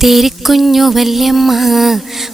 കുന്നത്തേരി കുഞ്ഞു വല്യമ്മ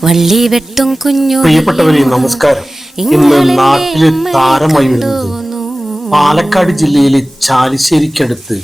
വള്ളി വെട്ടും കുഞ്ഞു പ്രിയപ്പെട്ടവരെ നമസ്കാരം. ഇന്ന് നാട്ടിലെ താരമായി വരുന്നത് പാലക്കാട് ജില്ലയിലെ ചാലിശ്ശേരിക്കടുത്ത്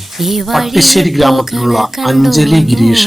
പട്ടിശ്ശേരി ഗ്രാമത്തിലുള്ള അഞ്ജലി ഗിരീഷ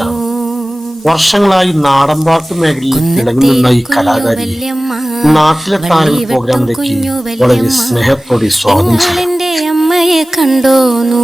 വർഷങ്ങളായി നാടൻപാട്ട് മേഖലയിൽ തിളങ്ങുന്ന ഈ കലാകാരി നാട്ടിലെ താരം പ്രോഗ്രാമിലേക്ക് വളരെ സ്നേഹത്തോടെ സ്വാഗതം ചെയ്തു കണ്ടോന്നു.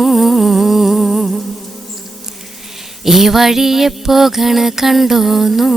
ഈ വഴിയെ പോകണ കണ്ടോന്നു.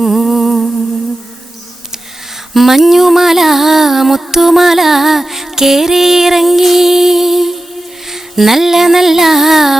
മഞ്ഞുമല മുത്തുമല കേറിയിറങ്ങി. നല്ല നല്ല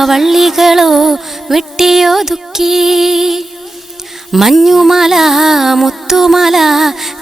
വള്ളികളോ വെട്ടിയോ ദുക്കി. മഞ്ഞുമല മുത്തുമല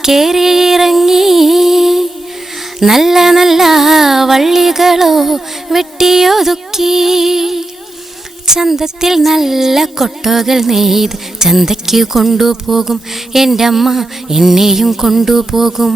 കേറിയിറങ്ങി. നല്ല നല്ല വള്ളികളോ വെട്ടിയൊതുക്കി ചന്തത്തിൽ നല്ല കൊട്ടകൾ നെയ്ത് ചന്തയ്ക്ക് കൊണ്ടുപോകും. എന്റെ അമ്മ എന്നെയും കൊണ്ടുപോകും.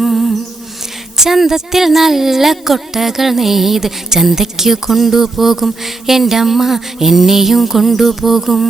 ചന്തത്തിൽ നല്ല കൊട്ടകൾ നെയ്ത് ചന്തയ്ക്ക് കൊണ്ടുപോകും. എന്റെ അമ്മ എന്നെയും കൊണ്ടുപോകും.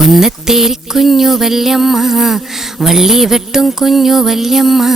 കുന്നത്തേരി കുഞ്ഞു വല്യമ്മ വള്ളി വെട്ടും കുഞ്ഞു വല്യമ്മ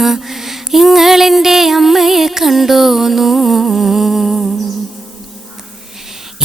നിങ്ങളെന്റെ അമ്മയെ കണ്ടോന്നു.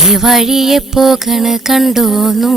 ഈ വഴിയെ പോകണ കണ്ടോന്നു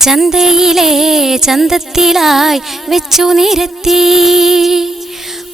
ചന്തയിലെ ചന്തത്തിലായി വെച്ചു നിരത്തി.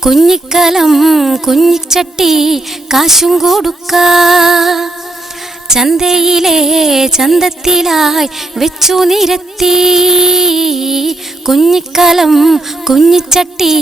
കുഞ്ഞിക്കലം കുഞ്ഞിച്ചട്ടി കാശും കൊടുക്ക. ചന്തയിലെ ചന്തത്തിലായി വെച്ചു നിരത്തി. കുഞ്ഞിക്കലം കുഞ്ഞിച്ചട്ടി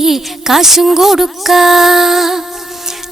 കാശും കൊടുക്ക.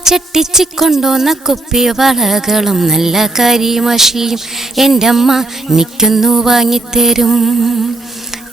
ചെട്ടിച്ചിക്കൊണ്ടോന്ന കുപ്പി വളകളും നല്ല കരിമഷിയും എന്റെ അമ്മ നിൽക്കുന്നു വാങ്ങിത്തരും.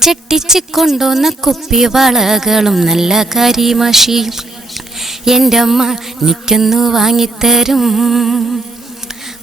ചെട്ടിച്ചിക്കൊണ്ടോന്ന കുപ്പി വളകളും നല്ല കരിമഷിയും എന്റെ അമ്മ നിൽക്കുന്നു വാങ്ങിത്തരും.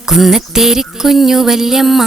കുന്നത്തേരി കുഞ്ഞു വല്യമ്മ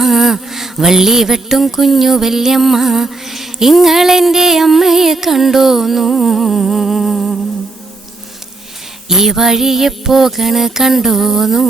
വള്ളി വെട്ടും കുഞ്ഞു വല്യമ്മ ഇങ്ങളെന്റെ അമ്മയെ കണ്ടോന്നു. ഈ വഴിയെ പോകണ കണ്ടോന്നു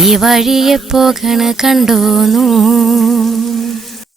ഈ വഴിയെ പോകണ കണ്ടോന്നു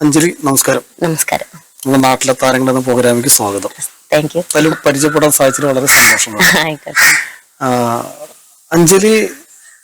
അഞ്ജലി നമസ്കാരം. നമസ്കാരം. നമ്മുടെ നാട്ടിലെ താരങ്ങളെന്ന പ്രോഗ്രാമിക്ക് പ്രോഗ്രാമിലേക്ക് സ്വാഗതം. താങ്ക് യു പരിചയപ്പെടാൻ സാധിച്ചത് വളരെ സന്തോഷമാണ്. അഞ്ജലി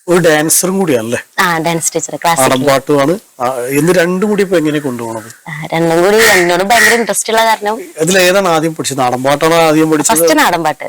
ഒരു ഡാൻസറും കൂടിയാണല്ലേ? ആ ഡാൻസ് ടീച്ചർ ക്ലാസ് നാടൻപാട്ടുമാണ് ആ, എന്ന് രണ്ടും കൂടി ഇപ്പൊ എങ്ങനെ കൊണ്ടുപോകണത്? രണ്ടും കൂടി എന്നോട് ഭയങ്കര ഇൻട്രസ്റ്റ് ഉള്ള കാരണം അതിൽ ഏതാണ് ആദ്യം പഠിച്ചത്? നാടൻപാട്ടാണോ ആദ്യം പഠിച്ചത്? ഫസ്റ്റ് നാടൻ പാട്ട്.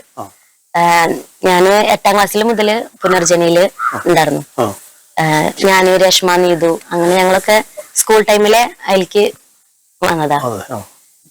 ഞാൻ എട്ടാം ക്ലാസ്സിൽ മുതൽ പുനർജനിയിൽ ഉണ്ടായിരുന്നു. ഞാൻ രശ്മ നീതു അങ്ങനെ ഞങ്ങളൊക്കെ സ്കൂൾ ടൈമിലെ അതിലേക്ക് വന്നതാ.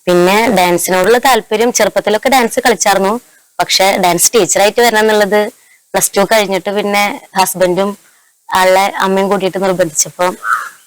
പിന്നെ ഡാൻസിനോടുള്ള താല്പര്യം ചെറുപ്പത്തിലൊക്കെ ഡാൻസ് കളിച്ചായിരുന്നു പക്ഷെ ഡാൻസ് ടീച്ചറായിട്ട് വരണം എന്നുള്ളത് പ്ലസ് ടു കഴിഞ്ഞിട്ട് പിന്നെ ഹസ്ബൻഡും ആളെ അമ്മയും കൂട്ടിയിട്ട് നിർബന്ധിച്ചപ്പോ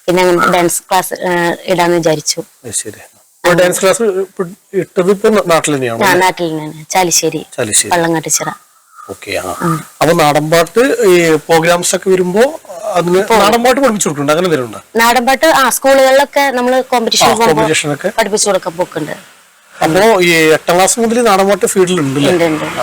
പിന്നെ അങ്ങനെ ഡാൻസ് ക്ലാസ് ഇടാന്ന് വിചാരിച്ചു. ഡാൻസ് ക്ലാസ് ഇപ്പൊ ഇട്ടത് ഇപ്പൊ നാട്ടിൽ തന്നെയാണോ ഞാൻ നാട്ടിൽ തന്നെയാണ് ചാലിശ്ശേരി ചാലിശ്ശേരി. വള്ളങ്ങാട്ടിച്ചിറ ഓക്കെ അപ്പൊ നാടൻപാട്ട് ഈ പ്രോഗ്രാംസ് ഒക്കെ വരുമ്പോ അതിന് നാടൻപാട്ട് പഠിപ്പിച്ചു കൊടുക്കുന്നുണ്ട്? അങ്ങനെ നാടൻപാട്ട് ആ സ്കൂളുകളിലൊക്കെ നമ്മൾ കോമ്പറ്റീഷൻ ഒക്കെ. പഠിപ്പിച്ചു കൊടുക്കാൻ പോക്കുണ്ട്. അപ്പോ ഈ എട്ടാം ക്ലാസ് മുതൽ നാടൻപാട്ട് ഫീൽഡിൽ ഉണ്ട്.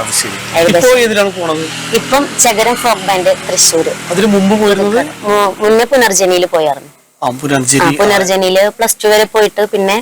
അത് ശരി. ഇപ്പോ ഏതിലാണ് പോണത്? ഇപ്പം ചകരം ഫോക്ക് ബാൻഡ് തൃശ്ശൂര്. അതിന് മുമ്പ് പോയിരുന്നത്? മുന്നേ പുനർജനിയിൽ പോയായിരുന്നു പുനർജനിയിൽ പ്ലസ് ടു വരെ പോയിട്ട് പിന്നെ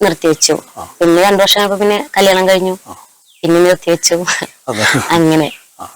നിർത്തിവെച്ചു പിന്നെ രണ്ടു വർഷം ആയപ്പോ പിന്നെ കല്യാണം കഴിഞ്ഞു. പിന്നെ നിർത്തിവെച്ചു അങ്ങനെ.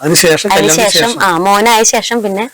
അതിനുശേഷം ആ മോനായ ശേഷം പിന്നെ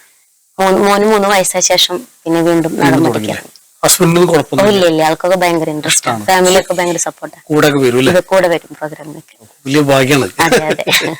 മോന് മോന് മൂന്ന് വയസ്സായ ശേഷം പിന്നെ വീണ്ടും നടന്നു പഠിക്കാം ഹസ്ബൻഡിനും കുഴപ്പമൊന്നും ഇല്ല. ഇല്ല ആൾക്കൊക്കെ ഭയങ്കര ഇൻട്രസ്റ്റ് ആണ് ഫാമിലി ഒക്കെ ഭയങ്കര സപ്പോർട്ടാണ് കൂടെ വരും അല്ലേ? കൂടെ വരും പ്രോഗ്രാമിനൊക്കെ വലിയ ഭാഗ്യമാണ് അതെ അതെ.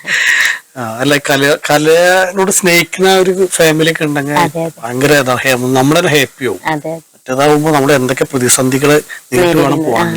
അല്ല കല കലയോട് സ്നേഹിക്കുന്ന ഒരു ഫാമിലി ഒക്കെ ഉണ്ടെങ്കിൽ. ഭയങ്കര നമ്മളൊരു ഹേ- നമ്മളെ ഹാപ്പി ആവും. അതെ മറ്റേതാവുമ്പോ നമ്മുടെ എന്തൊക്കെ പ്രതിസന്ധികൾ നേരിട്ട് വേണം പോവാൻ.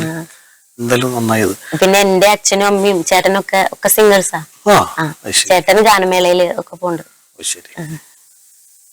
എന്തായാലും നന്നായത്. പിന്നെ എന്റെ അച്ഛനും അമ്മയും ചേട്ടനൊക്കെ ഒക്കെ സിംഗേഴ്സാ ചേട്ടന് ഗാനമേളയിൽ ഒക്കെ പോണ്ട്. ശരി.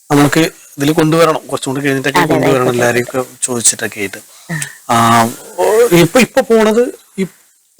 നമുക്ക് ഇതിൽ കൊണ്ടുവരണം. കുറച്ചുകൂടി കഴിഞ്ഞിട്ടൊക്കെ കൊണ്ടുവരണം എല്ലാരെയും ഒക്കെ ചോദിച്ചിട്ടൊക്കെ ആയിട്ട്. ഇപ്പൊ ഇപ്പൊ പോണത്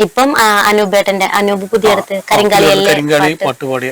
ഇപ്പം അനൂപേട്ടന്റെ അനൂപ് പുതിയടത്ത് കരിങ്കാലി പാട്ട്. പാട്ടുപാടിയ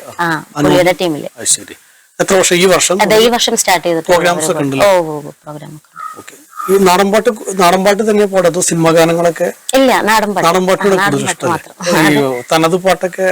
പുള്ളിയുടെ ടീമിൽ. ശരി. എത്ര വർഷം ഈ വർഷം? അതെ ഈ വർഷം സ്റ്റാർട്ട് ചെയ്തു പ്രോഗ്രാംസ് ഒക്കെ ഉണ്ടല്ലോ. ഓ ഓ പ്രോഗ്രാം ഒക്കെ ഈ നാടൻപാട്ട് നാടൻപാട്ട് തന്നെ പാടും അതോ സിനിമാ ഗാനങ്ങളൊക്കെ? ഇല്ല നാടൻപാട്ട് നാടൻപാട്ടിനോട് കൂടുതൽ തനത് പാട്ടൊക്കെ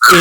ഈ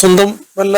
സ്വന്തം വല്ല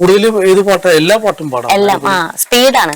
കൂടുതലും ഏത് പാട്ടാ? എല്ലാ പാട്ടും പാടാം. എല്ലാം ആ സ്പീഡാണ്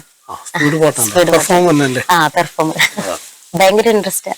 സ്പീഡ് പാട്ടാണ്. ആ ഭയങ്കര ഇൻട്രസ്റ്റ്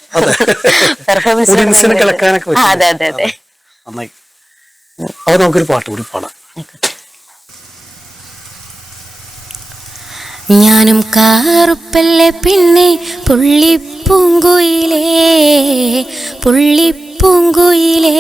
പെർഫോമൻസ് ഓഡിയൻസിനെ കിളക്കാനൊക്കെ പറ്റും. അതെ അതെ അതെ. നന്നായി. അത് നമുക്കൊരു പാട്ട് കൂടി പാടാം. ഞാനും കാറുപ്പല്ലേ പിന്നെ പുള്ളിപ്പൂങ്കുയിലേ പുള്ളിപ്പൂങ്കുയിലേ.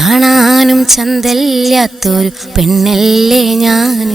കാണാനും ചന്തല്ലാത്തൊരു പെണ്ണല്ലേ ഞാൻ?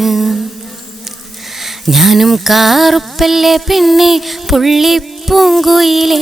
ഞാനും കാറുപ്പല്ലേ പെണ്ണെ പുള്ളിപ്പൂങ്കുയിലേ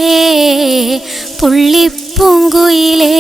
പുള്ളിപ്പൂങ്കുയിലേ.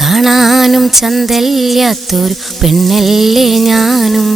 കാണാനും ചന്തല്ലാത്തൊരു പെണ്ണല്ലേ ഞാനും?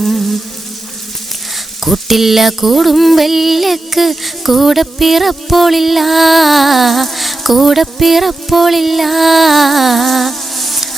കൂട്ടില്ല കൂടുമ്പല്ലക്ക് കൂടെ പിറപ്പോളില്ല കൂടെ പിറപ്പോളില്ല.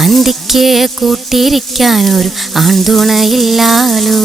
അന്തിക്ക് കൂട്ടിരിക്കാനൊരു ആൺതുണയില്ലാലോ.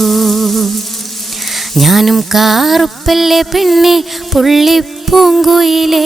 ഞാനും കാറുപ്പല്ലേ പെണ്ണെ പുള്ളിപ്പൂങ്കുയിലേ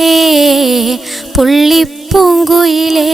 പുള്ളിപ്പൂങ്കുയിലേ.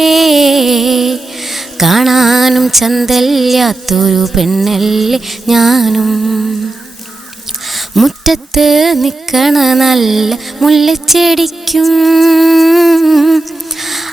കാണാനും ചന്തല്ലാത്തൊരു പെണ്ണല്ലേ ഞാനും. മുറ്റത്ത് നിൽക്കണ നല്ല മുല്ലച്ചെടിക്കും.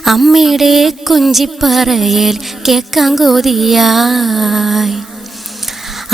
അമ്മയുടെ കൊഞ്ചിപ്പറയൽ കേക്കാൻ കൊതിയായി.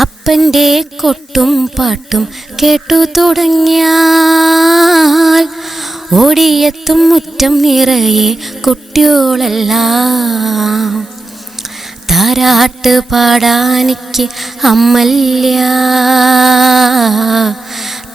അപ്പന്റെ കൊട്ടും പാട്ടും കേട്ടു തുടങ്ങിയാൽ ഓടിയെത്തും മുറ്റം നിറയെ കുട്ടിയോളെല്ലാം. താരാട്ട് പാടാനിക്ക് അമ്മല്ല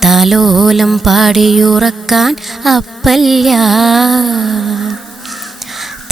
താലോലം പാടിയുറക്കാൻ അപ്പല്ല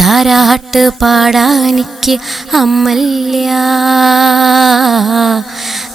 താരാട്ട് പാടാനിക്ക് അമ്മല്ല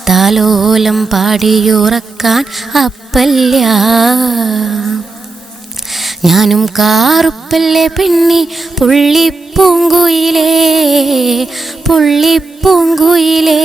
താലോലം പാടിയുറക്കാൻ അപ്പല്ല ഞാനും കാറുപ്പല്ലേ പെണ്ണി പുള്ളിപ്പൂങ്കുയിലേ പുള്ളിപ്പൂങ്കുയിലേ.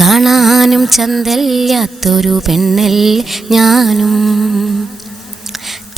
കാണാനും ചന്തല്ലാത്തൊരു പെണ്ണൽ ഞാനും.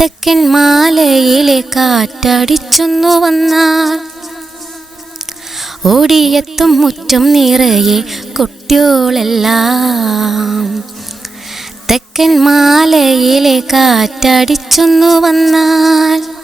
തെക്കൻ മാലയിലെ കാറ്റടിച്ചൊന്നു വന്നാൽ. ഓടിയെത്തും മുറ്റം നിറയെ കുട്ടിയോളെല്ലാം. തെക്കൻ മാലയിലെ കാറ്റടിച്ചൊന്നു വന്നാൽ.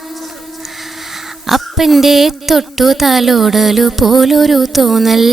അപ്പന്റെ തൊട്ടു തലോടലു പോലൊരു തോന്നൽ.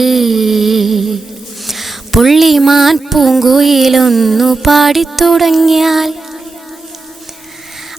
പുള്ളിമാൻ പൂങ്കുയിലൊന്നു പാടിത്തുടങ്ങിയാൽ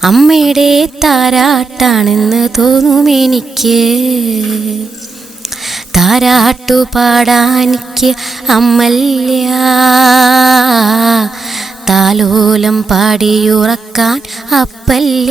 അമ്മയുടെ താരാട്ടാണെന്ന് തോന്നും എനിക്ക് താരാട്ടു പാടാനിക്ക് അമ്മല്ല താലോലം പാടിയുറക്കാൻ അപ്പല്ല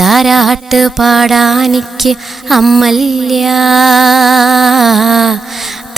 താരാട്ട് പാടാനിക്ക് അമ്മല്ല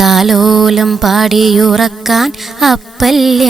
താലോലം പാടിയുറക്കാൻ അപ്പല്ല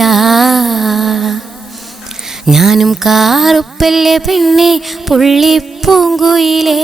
ഞാനും കാറുപ്പല്ലേ പെണ്ണെ പുള്ളിപ്പൂങ്കുയിലേ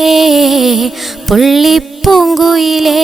പുള്ളിപ്പൂങ്കുയിലേ.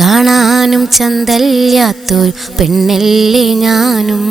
കാണാനും ചന്തല്ലാത്തൊരു പെണ്ണല്ലേ ഞാനും.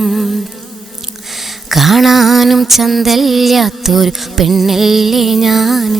കാണാനും ചന്തല്ലാത്തൊരു പെണ്ണല്ലേ ഞാൻ.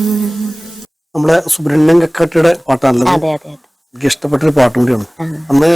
നമ്മളെ സുബ്രഹ്മണ്യൻ കക്കാട്ടിയുടെ പാട്ടാണല്ലോ അതെ? അതെ എനിക്ക് ഇഷ്ടപ്പെട്ടൊരു പാട്ടും കൂടിയാണ്. അന്ന്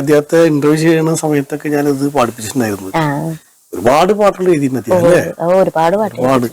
അദ്ദേഹത്തെ ഇന്റർവ്യൂ ചെയ്യുന്ന സമയത്തൊക്കെ ഞാൻ ഇത് പാടിപ്പിച്ചിട്ടുണ്ടായിരുന്നു. ഒരുപാട് പാട്ടുകൾ എഴുതിയിട്ടുണ്ട് അല്ലേ? ഒരുപാട് ഒരുപാട്.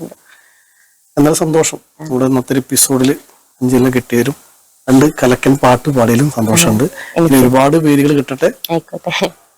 എന്നാലും സന്തോഷം. നമ്മുടെ ഇന്നത്തെ എപ്പിസോഡിൽ അഞ്ചെല്ലാം കിട്ടിയവരും രണ്ട് കലക്കൻ പാട്ട് പാടിയാലും സന്തോഷമുണ്ട്. ഇനി ഒരുപാട് പേരുകൾ കിട്ടട്ടെ.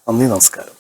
നന്ദി നമസ്കാരം.